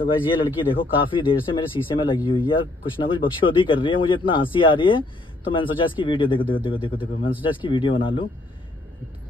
तो गाइज़ ये लड़की देखो, काफ़ी देर से मेरे शीशे में लगी हुई है और कुछ ना कुछ बख्शोदी कर रही है, मुझे इतना हँसी आ रही है। तो मैंने सोचा इसकी वीडियो देखो देखो देखो देखो देखो, मैंने सोचा इसकी वीडियो बना लूँ।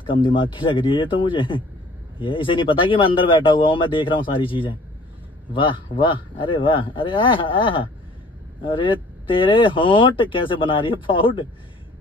कम दिमाग की लग रही है ये तो मुझे। ये, इसे नहीं पता कि मैं अंदर बैठा हुआ हूँ, मैं देख रहा हूँ सारी चीज़ें। वाह वाह, अरे वाह, अरे आह अरे तेरे होंठ कैसे बना रही है पाउड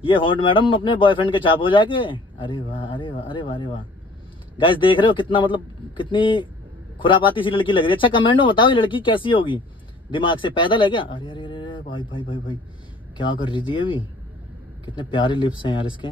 ये होंठ मैडम अपने बॉयफ्रेंड के छाप हो जाके। अरे वाह अरे वाह अरे वाह अरे वाह। गाइस देख रहे हो कितना मतलब कितनी खुरापाती सी लड़की लग रही है। अच्छा कमेंट में बताओ ये लड़की कैसी होगी? दिमाग से पैदल है क्या? अरे अरे अरे अरे, भाई भाई भाई भाई, क्या कर रही थी अभी कितने प्यारे लिप्स हैं यार इसके।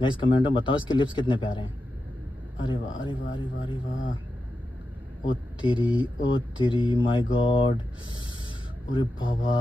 गाइस कमेंट में बताओ इसके लिप्स कितने प्यारे हैं। अरे वाह अरे वाह अरे वाह अरे वाह। ओ तेरी ओ तेरी माय गॉड अरे बाबा,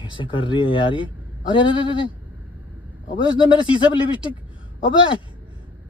कैसे कर रही है यार ये? अरे अरे अरे अरे। अबे, इसने मेरे शीशे पे लिपस्टिक अबे,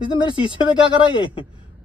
इसने मेरे शीशे पे क्या करा ये?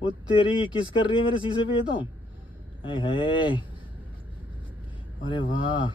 वो तेरी किस कर रही है मेरे शीशे पे ये तो हाय अरे वाह।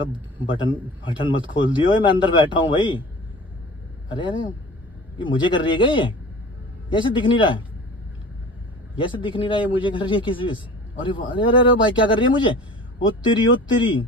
अब बटन बटन मत खोल दियो मैं अंदर बैठा हूँ भाई। अरे अरे, ये मुझे कर रही है क्या ये? ऐसे दिख नहीं रहा है। ऐसे दिख नहीं रहा है मुझे कर रही है किस विस अरे अरे अरे अरे, भाई, क्या कर रही है मुझे? ओ तेरी ओ तेरी।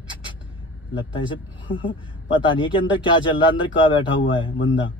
लगता है इसे पता नहीं है कि अंदर क्या चल रहा है, अंदर क्या बैठा हुआ है, बंदा।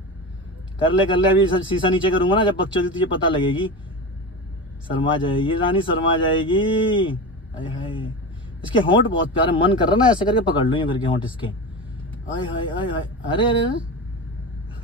कर ले कर ले, अभी शीशा नीचे करूँगा ना, जब बकचोदी तुझे पता लगेगी। शर्मा जाएगी, रानी शर्मा जाएगी। हाय हाय। इसके होंठ बहुत प्यारे, मन कर रहा ना, ऐसे करके पकड़ लूँ करके होंठ इसके। आय हाय आय हाय। अरे अरे अरे।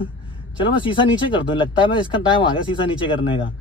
चलो मैं शीशा नीचे कर दूँ, लगता है मैं इसका टाइम आ गया शीशा नीचे करने का।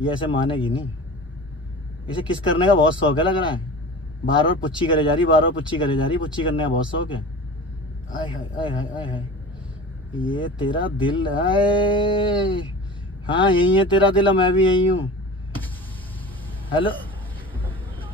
ये ऐसे मानेगी नहीं। इसे किस करने का बहुत शौक है लग रहा है। बार बार पुच्छी करे जा रही, बार बार पुच्ची करे जा रही, पुच्छी करने का बहुत शौक है। आय हाय आय हाय आय हाय। ये तेरा दिल आए हाँ यही है तेरा दिल मैं भी यही हूँ। हेलो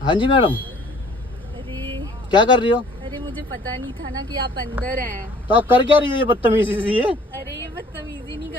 हाँ जी मैडम। अरे क्या कर रही हो? अरे मुझे पता नहीं था ना कि आप अंदर हैं। तो आप कर क्या रही हो ये बदतमीजी सी ये?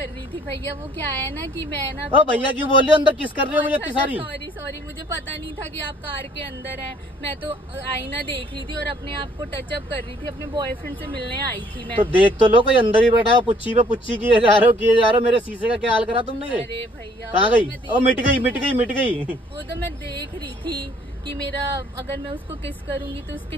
कर रही थी भैया वो क्या है ना कि मैं ना ओ भैया क्यों बोल रही अंदर किस कर रही हो मुझे इतनी सारी? सॉरी सॉरी मुझे पता नहीं था कि आप कार के अंदर हैं। मैं तो आईना देख रही थी और अपने आप को टचअप कर रही थी अपने बॉयफ्रेंड से मिलने आई थी मैं। तो देख तो लो कोई अंदर ही बैठा हो पुच्ची पे पुच्ची किए जा रहे हो किए जा रहे हो मेरे शीशे का क्या हाल करा तुमने अरे भैया कहाँ गई? तो ओ देख- मिट गई मिट गई मिट गई। वो तो मैं देख रही थी। कि मेरा अगर मैं उसको किस करूँगी तो उसके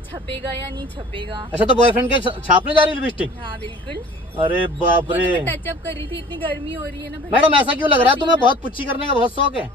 छपेगा या नहीं छपेगा। अच्छा तो बॉयफ्रेंड के छापने जा रही लिपस्टिक हाँ बिल्कुल। अरे बाप तो रे टचअप कर रही थी इतनी गर्मी हो रही है ना मैडम ऐसा क्यों लग रहा है? तुम्हें बहुत पुच्छी करने का बहुत शौक है।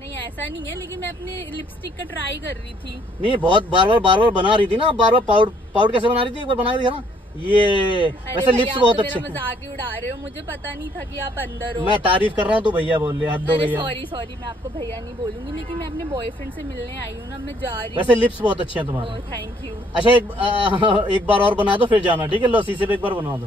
नहीं ऐसा नहीं है लेकिन मैं अपने लिपस्टिक का ट्राई कर रही थी। नहीं बहुत बार बार बार बार बना रही थी ना। बार बार पाउड पाउड कैसे बना रही थी? एक बार बना रही थी ना ये वैसे लिप्स बहुत तो अच्छे मज़ाक ही उड़ा रहे हो। मुझे पता नहीं था कि आप अंदर हो। मैं तारीफ़ कर रहा हूँ तो भैया बोल रहे हद दो भैया सॉरी सॉरी मैं आपको भैया नहीं बोलूँगी लेकिन मैं अपने बॉयफ्रेंड से मिलने आई हूँ ना मैं जा रही वैसे लिप्स बहुत अच्छे हैं तुम्हारे। थैंक यू अच्छा एक आ, एक बार और बना दो फिर जाना ठीक है? लो शीशे पे एक बार बना दो।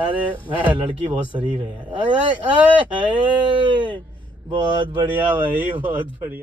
अरे मैं लड़की बहुत शरीफ है। बहुत बढ़िया भाई बहुत बढ़िया।